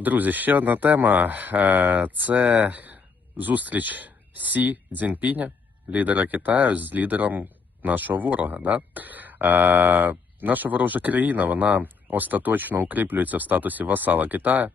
Друзі, ще одна тема Е, це зустріч Сі Цзіньпіня, лідера Китаю, з лідером нашого ворога. Да? Е, Наша ворожа країна вона остаточно укріплюється в статусі васала Китаю,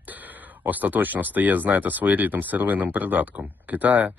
остаточно стає, знаєте, своєрідним сировинним придатком Китаю.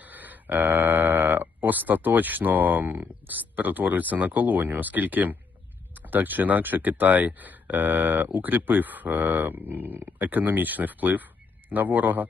Е, остаточно перетворюється на колонію, оскільки так чи інакше Китай е, укріпив е, економічний вплив на ворога,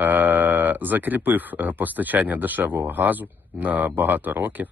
е, закріпив е, постачання дешевого газу на багато років,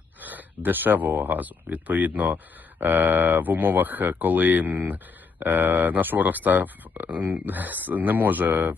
дешевого газу. Відповідно, е, в умовах, е, коли е, наш ворог став не може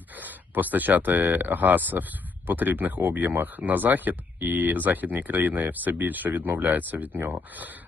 постачати газ в потрібних об'ємах на захід, і західні країни все більше відмовляються від нього.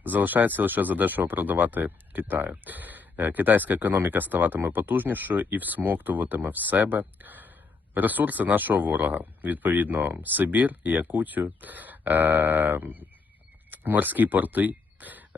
Залишається лише задешево продавати Китаю. Е, Китайська економіка ставатиме потужнішою і всмоктуватиме в себе ресурси нашого ворога, відповідно, Сибір, Якутію, е, морські порти.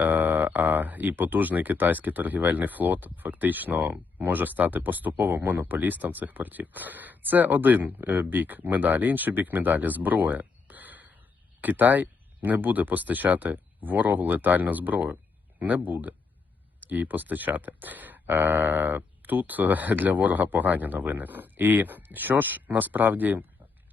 Е, і потужний китайський торгівельний флот фактично може стати поступово монополістом цих портів. Це один е, бік медалі, інший бік медалі зброя. Китай не буде постачати ворогу летальну зброю. Не буде її постачати. Е, тут для ворога погані новини. І що ж насправді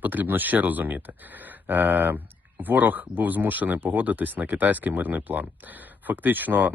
потрібно ще розуміти? Ворог був змушений погодитись на китайський мирний план. Фактично,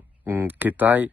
Китай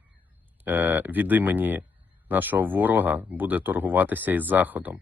е, від імені нашого ворога буде торгуватися із Заходом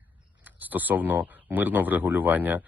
стосовно мирного врегулювання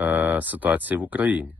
е, ситуації в Україні.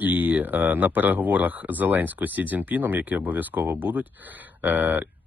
І е, на переговорах Зеленського з Сі Цзіньпіном, які обов'язково будуть,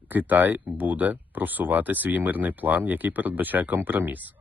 Китай буде просувати свій мирний план, який передбачає компроміс.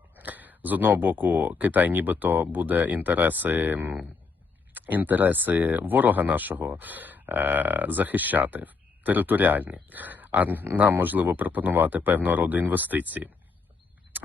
З одного боку, Китай нібито буде інтереси, інтереси ворога нашого е, захищати територіальні, а нам можливо пропонувати певного роду інвестиції.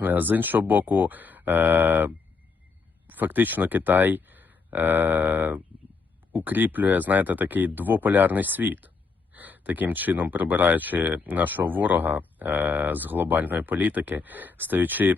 Е, З іншого боку, е, фактично Китай е, укріплює, знаєте, такий двополярний світ, таким чином прибираючи нашого ворога е, з глобальної політики, стаючи,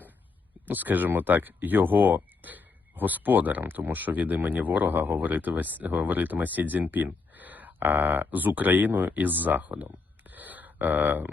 скажімо так, його господарем, тому що від імені ворога говоритиме, говоритиме Сі Цзіньпін, з Україною і з Заходом. Е,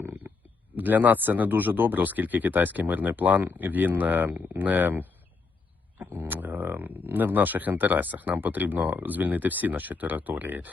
для нас це не дуже добре, оскільки китайський мирний план він е, не, е, не в наших інтересах. Нам потрібно звільнити всі наші території.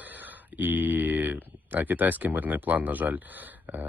І а китайський мирний план, на жаль,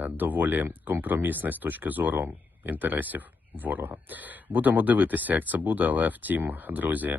доволі компромісний з точки зору інтересів ворога. Будемо дивитися, як це буде, але втім, друзі,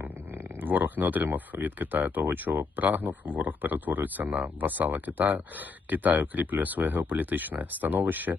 ворог не отримав від Китаю того, чого прагнув. Ворог перетворюється на васала Китаю. Китай укріплює своє геополітичне становище,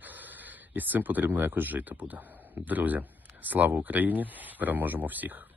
і з цим потрібно якось жити буде. Друзі, слава Україні! Переможемо всіх!